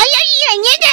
哎呀，一脸黏的。